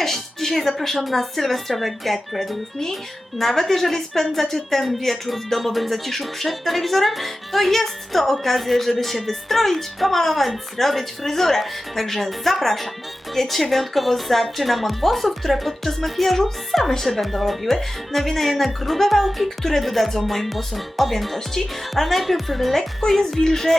Cześć! Dzisiaj zapraszam na sylwestrowe Get Ready With Me. Nawet jeżeli spędzacie ten wieczór w domowym zaciszu przed telewizorem, to jest to okazja, żeby się wystroić, pomalować, zrobić fryzurę. Także zapraszam! Dzisiaj wyjątkowo zaczynam od włosów, które podczas makijażu same się będą robiły. Nawinę je na grube wałki, które dodadzą moim włosom objętości, ale najpierw lekko je zwilżę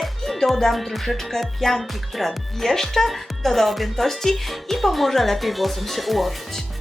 i dodam troszeczkę pianki, która jeszcze doda objętości i pomoże lepiej włosom się ułożyć.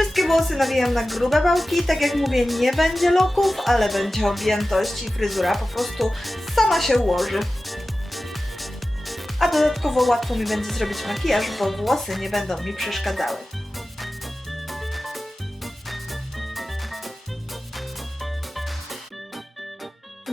Wszystkie włosy nawijam na grube wałki, tak jak mówię, nie będzie loków, ale będzie objętość i fryzura po prostu sama się ułoży. A dodatkowo łatwo mi będzie zrobić makijaż, bo włosy nie będą mi przeszkadzały.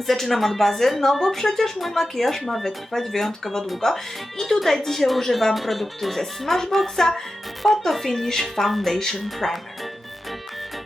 Zaczynam od bazy, no bo przecież mój makijaż ma wytrwać wyjątkowo długo i tutaj dzisiaj używam produktu ze Smashboxa Photo Finish Foundation Primer.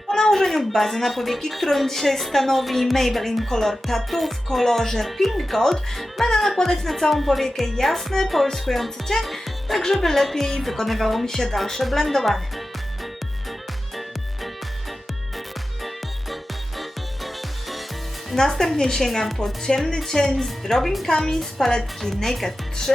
Po nałożeniu bazy na powieki, którą dzisiaj stanowi Maybelline Color Tattoo w kolorze Pink Gold, będę nakładać na całą powiekę jasny, połyskujący cień, tak żeby lepiej wykonywało mi się dalsze blendowanie. Następnie sięgam po ciemny cień z drobinkami z paletki Naked 3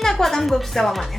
i nakładam go w załamanie.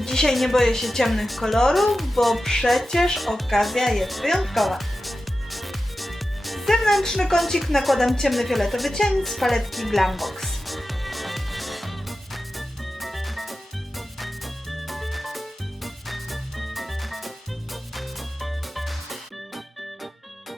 Dzisiaj nie boję się ciemnych kolorów, bo przecież okazja jest wyjątkowa. Zewnętrzny kącik nakładam ciemny fioletowy cień z paletki Glambox.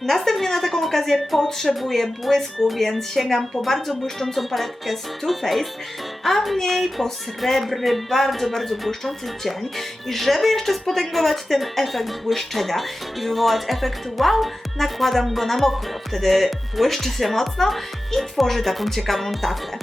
Następnie na taką okazję potrzebuję błysku, więc sięgam po bardzo błyszczącą paletkę z Too Faced, a w niej po srebrny, bardzo, bardzo błyszczący cień. I żeby jeszcze spotęgować ten efekt błyszczenia i wywołać efekt wow, nakładam go na mokro. Wtedy błyszczy się mocno i tworzy taką ciekawą taflę.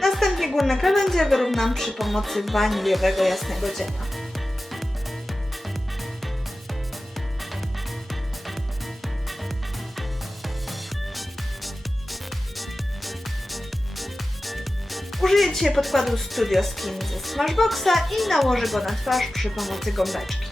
Następnie górne krawędzie wyrównam przy pomocy waniliowego jasnego cienia. Użyję dzisiaj podkładu Studio Skin ze Smashboxa i nałożę go na twarz przy pomocy gąbeczki.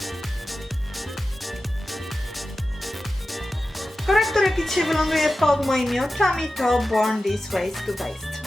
Korektor, jaki dzisiaj wyląduje pod moimi oczami to Born This Way to Faced.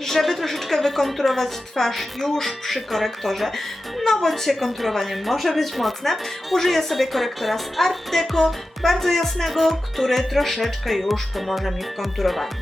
Żeby troszeczkę wykonturować twarz już przy korektorze, no bo dzisiaj konturowanie może być mocne, użyję sobie korektora z Art Deco, bardzo jasnego, który troszeczkę już pomoże mi w konturowaniu.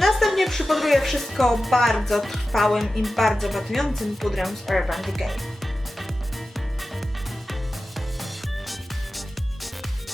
Następnie przypudruję wszystko bardzo trwałym i bardzo watującym pudrem z Urban Decay.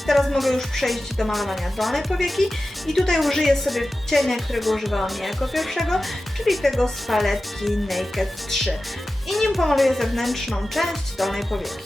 Teraz mogę już przejść do malowania dolnej powieki i tutaj użyję sobie cienia, którego używałam jako pierwszego, czyli tego z paletki Naked 3. I nim pomaluję zewnętrzną część dolnej powieki.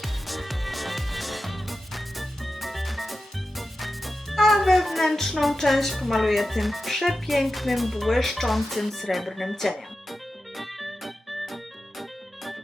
A wewnętrzną część pomaluję tym przepięknym, błyszczącym, srebrnym cieniem.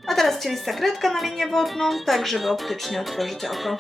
A teraz cielista kredka na linię wodną, tak żeby optycznie otworzyć oko.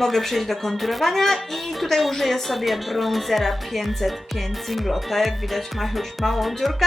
Mogę przejść do konturowania i tutaj użyję sobie bronzera 505 Singlota. Jak widać ma już małą dziurkę.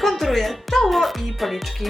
Konturuję czoło i policzki.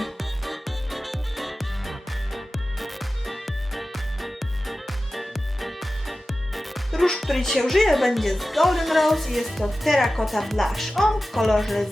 Róż, który dzisiaj użyję będzie z Golden Rose i jest to Terracotta Blush On w kolorze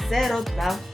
02.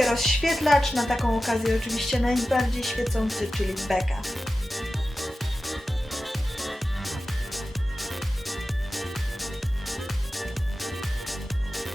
I rozświetlacz na taką okazję oczywiście najbardziej świecący, czyli Becca.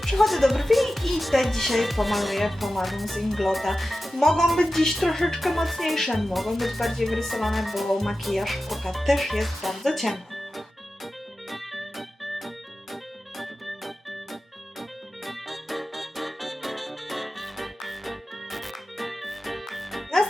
Przechodzę do brwi i te dzisiaj pomaluję pomadą z Inglota. Mogą być dziś troszeczkę mocniejsze, mogą być bardziej wyrysowane, bo makijaż oka też jest bardzo ciemny.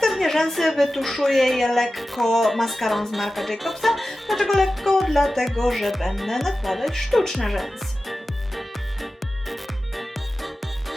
Następnie rzęsy wytuszuję je lekko maskarą z Marka Jacobsa. Dlaczego lekko? Dlatego, że będę nakładać sztuczne rzęsy.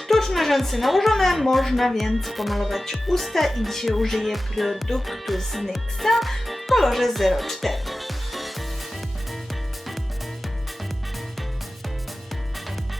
Sztuczne rzęsy nałożone, można więc pomalować usta i dzisiaj użyję produktu z NYXa w kolorze 04.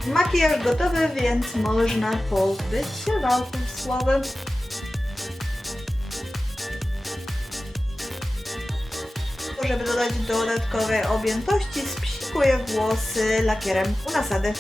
Makijaż gotowy, więc można pozbyć się wałków słowem. Żeby dodać dodatkowej objętości, spsikuję włosy lakierem u nasady.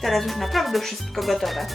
Teraz już naprawdę wszystko gotowe.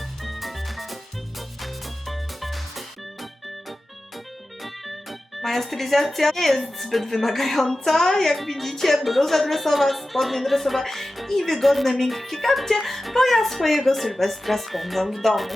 Moja stylizacja nie jest zbyt wymagająca. Jak widzicie, bluza dresowa, spodnie dresowe i wygodne miękkie kapcie, bo ja swojego Sylwestra spędzam w domu.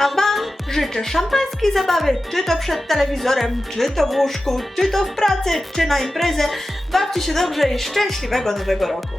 A Wam życzę szampańskiej zabawy, czy to przed telewizorem, czy to w łóżku, czy to w pracy, czy na imprezę. Bawcie się dobrze i szczęśliwego nowego roku.